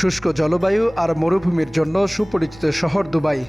শুষ্ক জলবায়ু আর মরুভূমির জন্য সুপরিচিত শহর দুবাই।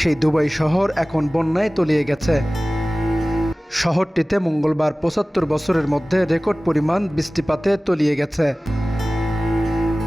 সেই দুবাই শহর এখন বন্যায় তলিয়ে গেছে। শহরটিতে মঙ্গলবার পঁচাত্তর বছরের মধ্যে রেকর্ড পরিমাণ বৃষ্টিপাতে তলিয়ে গেছে।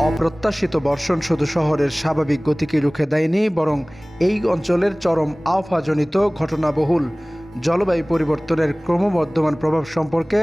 অপ্রত্যাশিত বর্ষণ শুধু শহরের স্বাভাবিক গতিকে রুখে দেয়নি, বরং এই অঞ্চলের চরম আহ্বাজনিত ঘটনাবহুল জলবায়ু পরিবর্তনের ক্রমবর্ধমান প্রভাব সম্পর্কে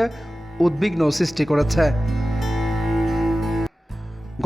উদ্বিগ্ন সৃষ্টি করেছে।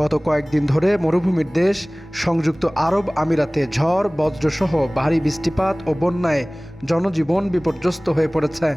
গত কয়েকদিন ধরে মরুভূমির দেশ, সংযুক্ত আরব আমিরাতে ঝড়, বজ্রসহ ভারী বৃষ্টিপাত ও বন্যায় জনজীবন বিপর্যস্ত হয়ে পড়েছে।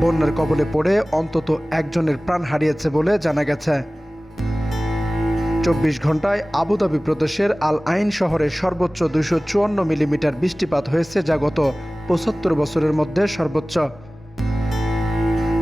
বন্যার কবলে পড়ে অন্তত একজনের প্রাণ হারিয়েছে বলে জানা গেছে। চব্বিশ ঘন্টায় আবুধাবি প্রদেশের আল আইন শহরে সর্বোচ্চ দুইশো চুয়ান্ন মিলিমিটার বৃষ্টিপাত হয়েছে যা গত পঁচাত্তর বছরের মধ্যে সর্বোচ্চ।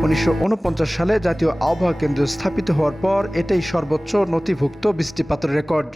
উনিশশো উনপঞ্চাশ সালে জাতীয় আবহাওয়া কেন্দ্র স্থাপিত হওয়ার পর এটাই সর্বোচ্চ নথিভুক্ত বৃষ্টিপাতের রেকর্ড।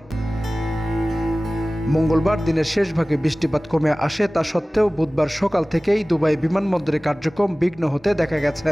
মঙ্গলবার দিনের শেষ ভাগে বৃষ্টিপাত কমে আসে তা সত্ত্বেও বুধবার সকাল থেকেই দুবাই বিমানবন্দরে কার্যক্রম বিঘ্ন হতে দেখা গেছে।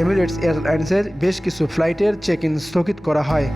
এমিরেটস এয়ারলাইন্সের বেশ কিছু ফ্লাইটের চেক ইন স্থগিত করা হয়।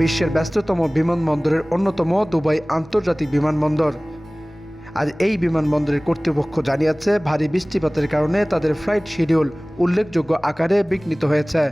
বিশ্বের ব্যস্ততম বিমানবন্দরের অন্যতম দুবাই আন্তর্জাতিক বিমানবন্দর। আজ এই বিমানবন্দরের কর্তৃপক্ষ জানিয়েছে, ভারী বৃষ্টিপাতের কারণে তাদের ফ্লাইট শিডিউল উল্লেখযোগ্য আকারে বিঘ্নিত হয়েছে।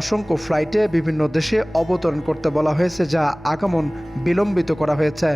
অসংখ্য ফ্লাইটে বিভিন্ন দেশে অবতরণ করতে বলা হয়েছে, যা আগমন বিলম্বিত করা হয়েছে।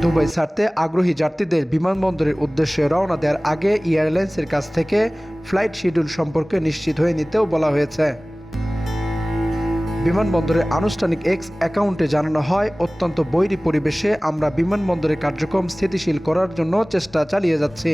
দুবাই ছাড়তে আগ্রহী যাত্রীদের বিমানবন্দরের উদ্দেশ্যে রওনা দেওয়ার আগে এয়ারলাইন্সের কাছ থেকে ফ্লাইট শিডিউল সম্পর্কে নিশ্চিত হয়ে নিতেও বলা হয়েছে। বিমানবন্দরের আনুষ্ঠানিক এক্স অ্যাকাউন্টে জানানো হয়, অত্যন্ত বৈরী পরিবেশে আমরা বিমানবন্দরের কার্যক্রম স্থিতিশীল করার জন্য চেষ্টা চালিয়ে যাচ্ছি।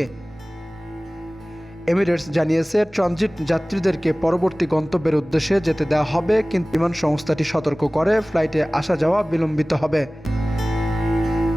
এমিরেটস জানিয়েছে ট্রানজিট যাত্রীদেরকে পরবর্তী গন্তব্যের উদ্দেশ্যে যেতে দেওয়া হবে, কিন্তু বিমান সংস্থাটি সতর্ক করে ফ্লাইটে আসা যাওয়া বিলম্বিত হবে।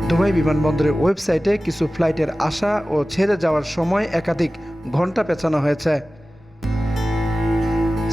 দুবাই বিমানবন্দরের ওয়েবসাইটে কিছু ফ্লাইটের আসা ও ছেড়ে যাওয়ার সময় একাধিক ঘণ্টা পেছানো হয়েছে।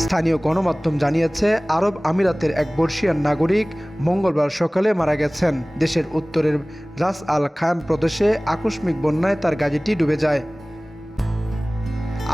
স্থানীয় গণমাধ্যম জানিয়েছে, আরব আমিরাতের এক বর্ষিয়ান নাগরিক মঙ্গলবার সকালে মারা গেছেন। দেশের উত্তরের রাস আল খায়াম প্রদেশে আকস্মিক বন্যায় তার গাড়িটি ডুবে যায়।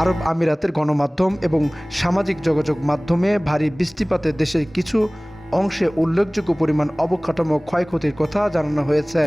আরব আমিরাতের গণমাধ্যম এবং সামাজিক যোগাযোগ মাধ্যমে ভারী বৃষ্টিপাতে দেশের কিছু অংশে উল্লেখযোগ্য পরিমাণ অবকাঠামো ক্ষয়ক্ষতির কথা জানানো হয়েছে।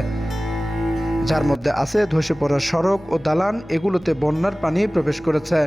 যার মধ্যে আছে ধসে পড়া সড়ক ও দালান, এগুলোতে বন্যার পানি প্রবেশ করেছে।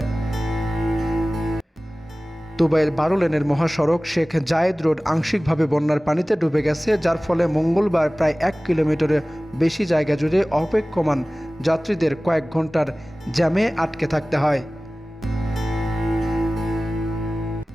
দুবাইয়ের বারো লেনের মহাসড়ক শেখ জায়েদ রোড আংশিকভাবে বন্যার পানিতে ডুবে গেছে, যার ফলে মঙ্গলবার প্রায় এক কিলোমিটারের বেশি জায়গা জুড়ে অপেক্ষমান যাত্রীদের কয়েক ঘণ্টার জ্যামে আটকে থাকতে হয়।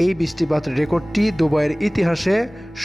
এই বৃষ্টিপাত রেকর্ডটি দুবাইয়ের ইতিহাসে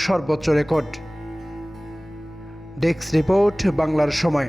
সর্বোচ্চ রেকর্ড। ডেস্ক রিপোর্ট, বাংলার সময়।